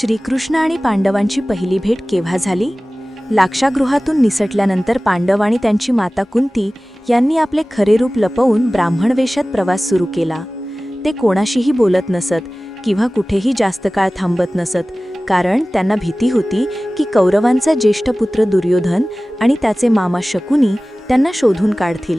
श्रीकृष्ण आणि पांडवांची पहिली भेट केव्हा झाली? लाक्षागृहातून निसटल्यानंतर पांडव आणि त्यांची माता कुंती यांनी आपले खरे रूप लपवून ब्राह्मण वेशात प्रवास सुरू केला. ते कोणाशीही बोलत नसत किंवा कुठेही जास्त काळ थांबत नसत कारण त्यांना भीती होती की कौरवांचा ज्येष्ठ पुत्र दुर्योधन आणि त्याचे मामा शकुनी त्यांना शोधून काढतील.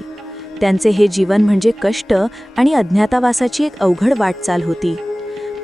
त्यांचे हे जीवन म्हणजे कष्ट आणि अज्ञातावासाची एक अवघड वाटचाल होती.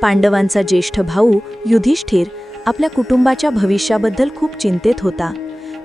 पांडवांचा ज्येष्ठ भाऊ युधिष्ठिर आपल्या कुटुंबाच्या भविष्याबद्दल खूप चिंतेत होता.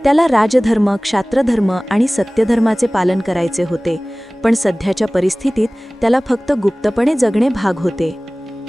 त्याला राजधर्म क्षात्रधर्म आणि सत्यधर्माचे पालन करायचे होते पण सध्याच्या परिस्थितीत त्याला फक्त गुप्तपणे जगणे भाग होते.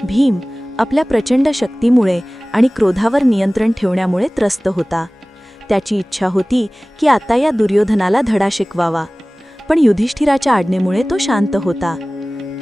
भीम आपल्या प्रचंड शक्तीमुळे आणि क्रोधावर नियंत्रण ठेवण्यामुळे त्रस्त होता. त्याची इच्छा होती की आता या दुर्योधनाला धडा शिकवावा पण युधिष्ठिराच्या आज्ञेमुळे तो शांत होता.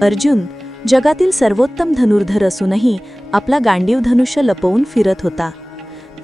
अर्जुन जगातील सर्वोत्तम धनुर्धर असूनही आपला गांडीव धनुष्य लपवून फिरत होता.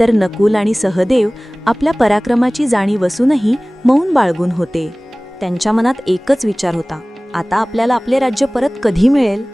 तर नकुल आणि सहदेव आपल्या पराक्रमाची जाणीव असूनही मौन बाळगून होते. त्यांच्या मनात एकच विचार होता आता आपल्याला आपले राज्य परत कधी मिळेल?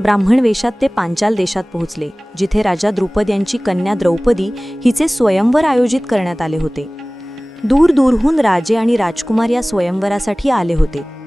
ब्राह्मण वेशात ते पांचाल देशात पोहोचले जिथे राजा द्रुपद यांची कन्या द्रौपदी हिचे स्वयंवर आयोजित करण्यात आले होते. दूर दूरहून राजे आणि राजकुमार या स्वयंवरासाठी आले होते.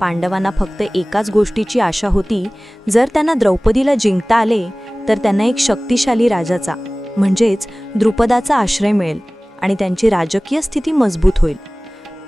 पांडवांना फक्त एकाच गोष्टीची आशा होती जर त्यांना द्रौपदीला जिंकता आले तर त्यांना एक शक्तिशाली राजाचा म्हणजेच द्रुपदाचा आश्रय मिळेल आणि त्यांची राजकीय स्थिती मजबूत होईल.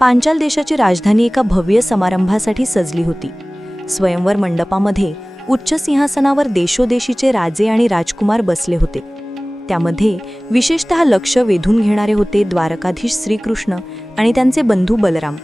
पांचाल देशाची राजधानी एका भव्य समारंभासाठी सजली होती. स्वयंवर मंडपामध्ये उच्च सिंहासनावर देशोदेशीचे राजे आणि राजकुमार बसले होते. त्यामध्ये विशेषतः लक्ष वेधून घेणारे होते द्वारकाधीश श्रीकृष्ण आणि त्यांचे बंधू बलराम.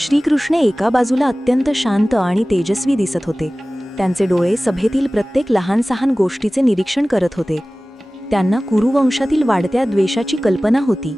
श्रीकृष्ण एका बाजूला अत्यंत शांत आणि तेजस्वी दिसत होते. त्यांचे डोळे सभेतील प्रत्येक लहान सहान गोष्टीचे निरीक्षण करत होते. त्यांना कुरुवंशातील वाढत्या द्वेषाची कल्पना होती.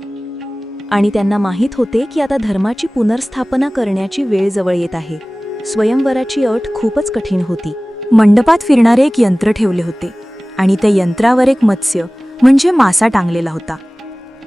आणि त्यांना माहीत होते की आता धर्माची पुनर्स्थापना करण्याची वेळ जवळ येत आहे. स्वयंवराची अट खूपच कठीण होती. मंडपात फिरणारे एक यंत्र ठेवले होते. आणि त्या यंत्रावर एक मत्स्य म्हणजे मासा टांगलेला होता.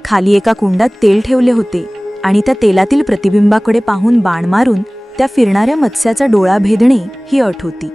खाली एका कुंडात तेल ठेवले होते. आणि त्या तेलातील प्रतिबिंबाकडे पाहून बाण मारून त्या फिरणाऱ्या मत्स्याचा डोळा भेदणे ही अट होती.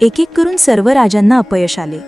एक एक करून सर्व राजांना अपयश आले.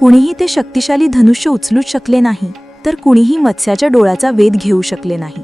कुणीही ते शक्तिशाली धनुष्य उचलूच शकले नाही तर कुणीही मत्स्याच्या डोळ्याचा वेध घेऊ शकले नाही.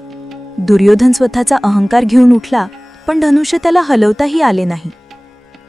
दुर्योधन स्वतःचा अहंकार घेऊन उठला पण धनुष्य त्याला हलवताही आले नाही.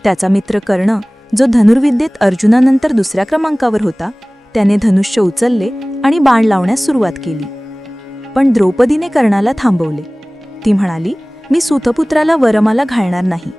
त्याचा मित्र कर्ण जो धनुर्विद्येत अर्जुनानंतर दुसऱ्या क्रमांकावर होता त्याने धनुष्य उचलले आणि बाण लावण्यास सुरुवात केली. पण द्रौपदीने कर्णाला थांबवले. ती म्हणाली मी सुतपुत्राला वरमाला घालणार नाही.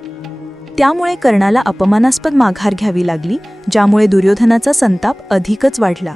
त्यामुळे कर्णाला अपमानास्पद माघार घ्यावी लागली ज्यामुळे दुर्योधनाचा संताप अधिकच वाढला.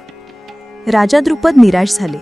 राजा द्रुपद निराश झाले.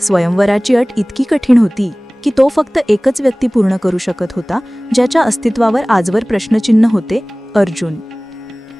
स्वयंवराची अट इतकी कठीण होती की तो फक्त एकच व्यक्ती पूर्ण करू शकत होता ज्याच्या अस्तित्वावर आजवर प्रश्नचिन्ह होते अर्जुन.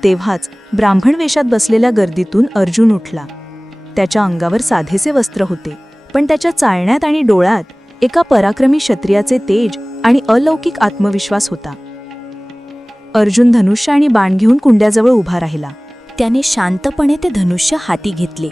तेव्हाच ब्राह्मण वेशात बसलेल्या गर्दीतून अर्जुन उठला. त्याच्या अंगावर साधेसे वस्त्र होते. पण त्याच्या चालण्यात आणि डोळ्यात एका पराक्रमी क्षत्रियाचे तेज आणि अलौकिक आत्मविश्वास होता. अर्जुन धनुष्य आणि बाण घेऊन कुंड्याजवळ उभा राहिला. त्याने शांतपणे ते धनुष्य हाती घेतले.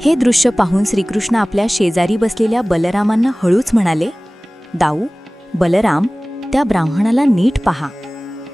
हे दृश्य पाहून श्रीकृष्ण आपल्या शेजारी बसलेल्या बलरामांना हळूच म्हणाले दाऊ बलराम त्या ब्राह्मणाला नीट पहा.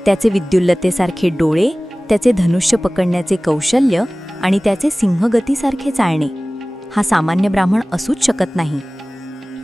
त्याचे विद्युल्लतेसारखे डोळे त्याचे धनुष्य पकडण्याचे कौशल्य आणि त्याचे सिंहगतीसारखे चालणे हा सामान्य ब्राह्मण असूच शकत नाही.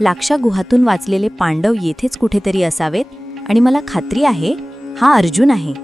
लाक्षा गुहातून वाचलेले पांडव येथेच कुठेतरी असावेत आणि मला खात्री आहे हा अर्जुन आहे.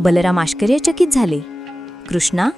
बलराम आश्चर्यचकित झाले. कृष्णा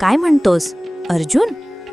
काय म्हणतोस? अर्जुन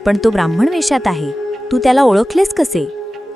पण तो ब्राह्मण वेशात आहे. तू त्याला ओळखलेस कसे?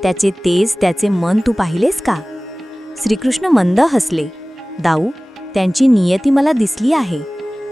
त्याचे तेज त्याचे मन तू पाहिलेस का? श्रीकृष्ण मंद हसले. दाऊ त्यांची नियती मला दिसली आहे.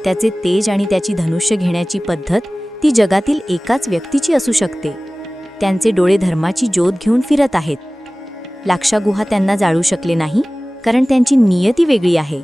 त्याचे तेज आणि त्याची धनुष्य घेण्याची पद्धत ती जगातील एकाच व्यक्तीची असू शकते. त्यांचे डोळे धर्माची ज्योत घेऊन फिरत आहेत. लाक्षागुहा त्यांना जाळू शकले नाही कारण त्यांची नियती वेगळी आहे.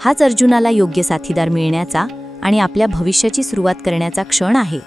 हाच अर्जुनाला योग्य साथीदार मिळण्याचा आणि आपल्या भविष्याची सुरुवात करण्याचा क्षण आहे.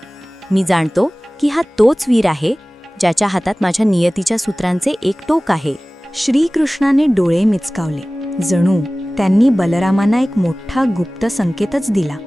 मी जाणतो की हा तोच वीर आहे ज्याच्या हातात माझ्या नियतीच्या सूत्रांचे एक टोक आहे. श्रीकृष्णाने डोळे मिचकावले. जणू त्यांनी बलरामांना एक मोठा गुप्त संकेतच दिला.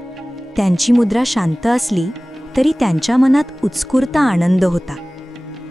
त्यांची मुद्रा शांत असली तरी त्यांच्या मनात उत्स्फूर्त आनंद होता.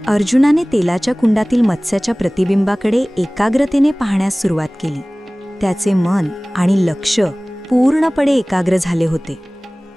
अर्जुनाने तेलाच्या कुंडातील मत्स्याच्या प्रतिबिंबाकडे एकाग्रतेने पाहण्यास सुरुवात केली. त्याचे मन आणि लक्ष पूर्णपणे एकाग्र झाले होते.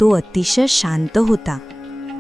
तो अतिशय शांत होता.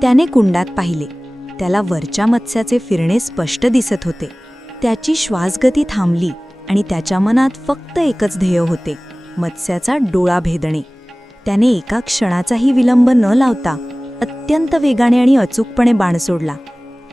त्याने कुंडात पाहिले. त्याला वरच्या मत्स्याचे फिरणे स्पष्ट दिसत होते. त्याची श्वासगती थांबली आणि त्याच्या मनात फक्त एकच ध्येय होते. मत्स्याचा डोळा भेदणे. त्याने एका क्षणाचाही विलंब न लावता अत्यंत वेगाने आणि अचूकपणे बाण सोडला.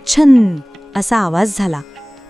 छन! असा आवाज झाला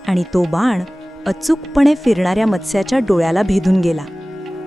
आणि तो बाण अचूकपणे फिरणाऱ्या मत्स्याच्या डोळ्याला भेदून गेला.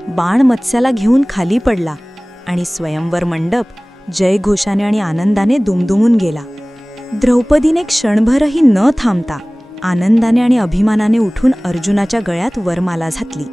बाण मत्स्याला घेऊन खाली पडला आणि स्वयंवर मंडप जयघोषाने आणि आनंदाने दुमदुमून गेला. द्रौपदीने क्षणभरही न थांबता आनंदाने आणि अभिमानाने उठून अर्जुनाच्या गळ्यात वरमाला घातली.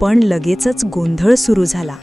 पण लगेचच गोंधळ सुरू झाला.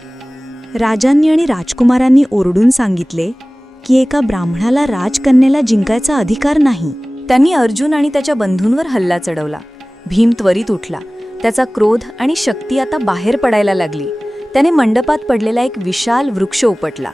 राजांनी आणि राजकुमारांनी ओरडून सांगितले की एका ब्राह्मणाला राजकन्याला जिंकायचा अधिकार नाही. त्यांनी अर्जुन आणि त्याच्या बंधूंवर हल्ला चढवला. भीम त्वरित उठला. त्याचा क्रोध आणि शक्ती आता बाहेर पडायला लागली. त्याने मंडपात पडलेला एक विशाल वृक्ष उपटला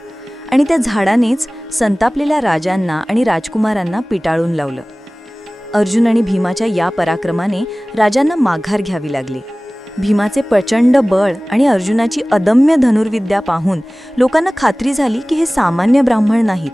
आणि त्या झाडानेच संतापलेल्या राजांना आणि राजकुमारांना पिटाळून लावलं. अर्जुन आणि भीमाच्या या पराक्रमाने राजांना माघार घ्यावी लागली. भीमाचे प्रचंड बळ आणि अर्जुनाची अदम्य धनुर्विद्या पाहून लोकांना खात्री झाली की हे सामान्य ब्राह्मण नाहीत.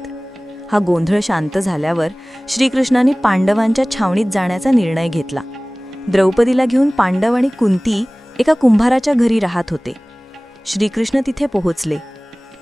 हा गोंधळ शांत झाल्यावर श्रीकृष्णाने पांडवांच्या छावणीत जाण्याचा निर्णय घेतला. द्रौपदीला घेऊन पांडव आणि कुंती एका कुंभाराच्या घरी राहत होते. श्रीकृष्ण तिथे पोहोचले.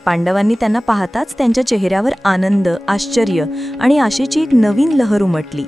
पांडवांनी त्यांना पाहताच त्यांच्या चेहऱ्यावर आनंद आश्चर्य आणि आशेची एक नवीन लहर उमटली.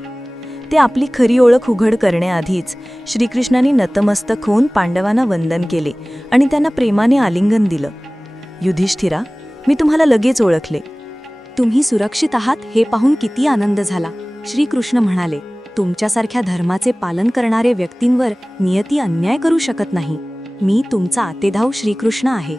ते आपली खरी ओळख उघड करण्याआधीच श्रीकृष्णाने नतमस्तक होऊन पांडवांना वंदन केले आणि त्यांना प्रेमाने आलिंगन दिलं. युधिष्ठिरा मी तुम्हाला लगेच ओळखले. तुम्ही सुरक्षित आहात हे पाहून किती आनंद झाला. श्रीकृष्ण म्हणाले तुमच्यासारख्या धर्माचे पालन करणारे व्यक्तींवर नियती अन्याय करू शकत नाही. मी तुमचा आतेधाव श्रीकृष्ण आहे.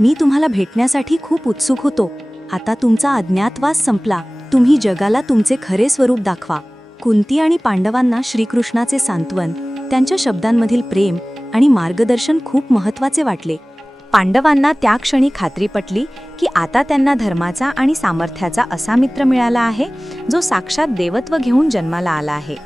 मी तुम्हाला भेटण्यासाठी खूप उत्सुक होतो. आता तुमचा अज्ञातवास संपला. तुम्ही जगाला तुमचे खरे स्वरूप दाखवा. कुंती आणि पांडवांना श्रीकृष्णाचे सांत्वन त्यांच्या शब्दांमधील प्रेम आणि मार्गदर्शन खूप महत्त्वाचे वाटले. पांडवांना त्या क्षणी खात्री पटली की आता त्यांना धर्माचा आणि सामर्थ्याचा असा मित्र मिळाला आहे जो साक्षात देवत्व घेऊन जन्माला आला आहे.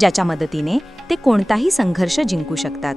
ज्याच्या मदतीने ते कोणताही संघर्ष जिंकू शकतात.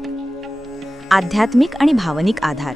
आध्यात्मिक आणि भावनिक आधार.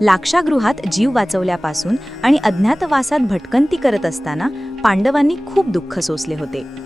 लाक्षागृहात जीव वाचवल्यापासून आणि अज्ञातवासात भटकंती करत असताना पांडवांनी खूप दुःख सोसले होते.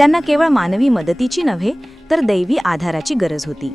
त्यांना केवळ मानवी मदतीची नव्हे तर दैवी आधाराची गरज होती.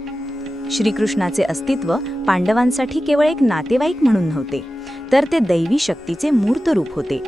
श्रीकृष्णाचे अस्तित्व पांडवांसाठी केवळ एक नातेवाईक म्हणून नव्हते तर ते दैवी शक्तीचे मूर्त रूप होते.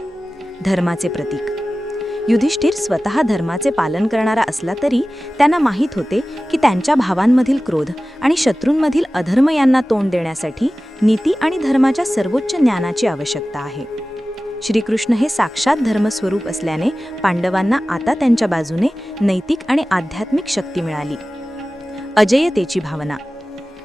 धर्माचे प्रतीक. युधिष्ठिर स्वतः धर्माचे पालन करणारा असला तरी त्यांना माहीत होते की त्यांच्या भावांमधील क्रोध आणि शत्रूंमधील अधर्म यांना तोंड देण्यासाठी नीती आणि धर्माच्या सर्वोच्च ज्ञानाची आवश्यकता आहे. श्रीकृष्ण हे साक्षात धर्मस्वरूप असल्याने पांडवांना आता त्यांच्या बाजूने नैतिक आणि आध्यात्मिक शक्ती मिळाली. अजयतेची भावना.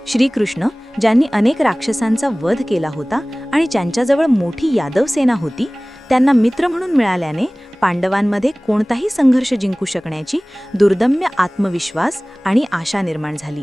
श्रीकृष्ण ज्यांनी अनेक राक्षसांचा वध केला होता आणि ज्यांच्याजवळ मोठी यादव सेना होती त्यांना मित्र म्हणून मिळाल्याने पांडवांमध्ये कोणताही संघर्ष जिंकू शकण्याची दुर्दम्य आत्मविश्वास आणि आशा निर्माण झाली.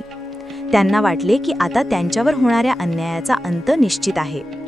त्यांना वाटले की आता त्यांच्यावर होणाऱ्या अन्यायाचा अंत निश्चित आहे.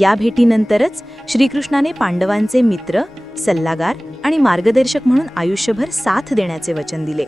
या भेटीनंतरच श्रीकृष्णाने पांडवांचे मित्र सल्लागार आणि मार्गदर्शक म्हणून आयुष्यभर साथ देण्याचे वचन दिले.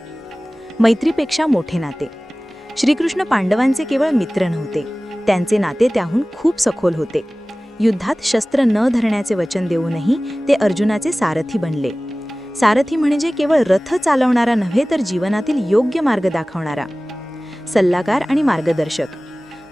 मैत्रीपेक्षा मोठे नाते. श्रीकृष्ण पांडवांचे केवळ मित्र नव्हते. त्यांचे नाते त्याहून खूप सखोल होते. युद्धात शस्त्र न धरण्याचे वचन देऊनही ते अर्जुनाचे सारथी बनले. सारथी म्हणजे केवळ रथ चालवणारा नव्हे तर जीवनातील योग्य मार्ग दाखवणारा. सल्लागार आणि मार्गदर्शक.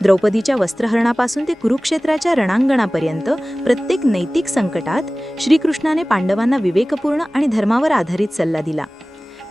द्रौपदीच्या वस्त्रहरणापासून ते कुरुक्षेत्राच्या रणांगणापर्यंत प्रत्येक नैतिक संकटात श्रीकृष्णाने पांडवांना विवेकपूर्ण आणि धर्मावर आधारित सल्ला दिला.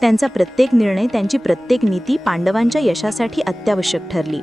त्यांचा प्रत्येक निर्णय त्यांची प्रत्येक नीती पांडवांच्या यशासाठी अत्यावश्यक ठरली.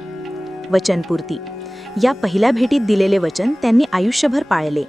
वचनपूर्ती. या पहिल्या भेटीत दिलेले वचन त्यांनी आयुष्यभर पाळले.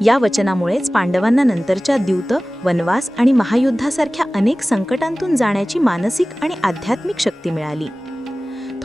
या वचनामुळेच पांडवांना नंतरच्या द्यूत वनवास आणि महायुद्धासारख्या अनेक संकटांतून जाण्याची मानसिक आणि आध्यात्मिक शक्ती मिळाली.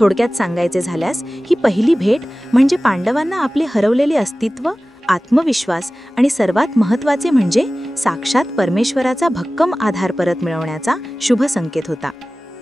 थोडक्यात सांगायचे झाल्यास ही पहिली भेट म्हणजे पांडवांना आपले हरवलेले अस्तित्व आत्मविश्वास आणि सर्वात महत्त्वाचे म्हणजे साक्षात परमेश्वराचा भक्कम आधार परत मिळवण्याचा शुभ संकेत होता.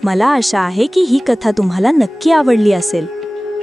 मला आशा आहे की ही कथा तुम्हाला नक्की आवडली असेल.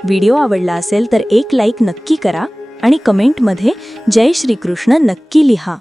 व्हिडिओ आवडला असेल तर एक लाईक नक्की करा आणि कमेंटमध्ये जय श्रीकृष्ण नक्की लिहा.